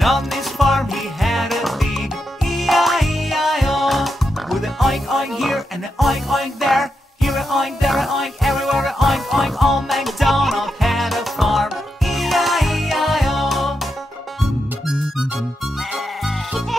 And on this farm he had a pig, E-I-E-I-O. With an oink oink here and an oink oink there, here an oink, there an oink, everywhere an oink oink. Old MacDonald had a farm, E-I-E-I-O.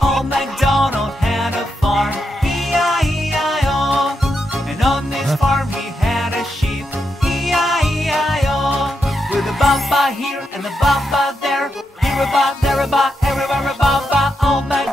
Old MacDonald had a farm, E-I-E-I-O. And on this farm he had a sheep, E-I-E-I-O. With a baba here and a baba there, here a baba Everywhere, ba, everywhere, ba, ba, all.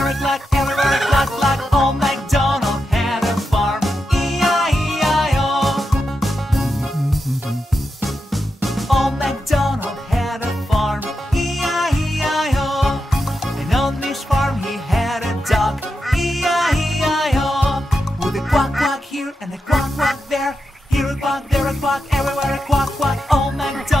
quack, there a quack, everywhere a quack, quack, Oh, mankind.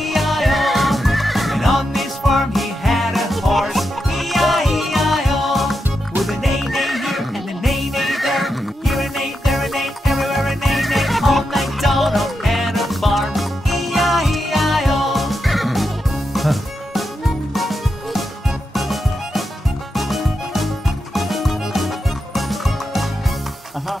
Uh-huh.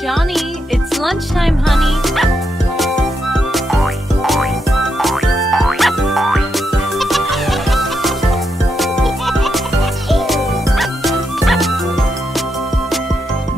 Johnny, it's lunchtime, honey.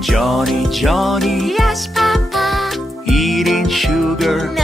Johnny, Johnny. Yes, Papa. Eating sugar. No.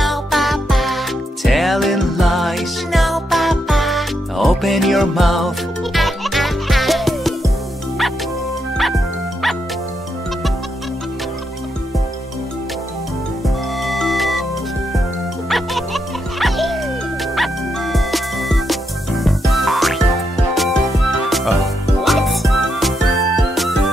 your mouth.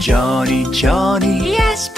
Johnny, Johnny. Yes,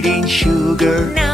eating sugar. No.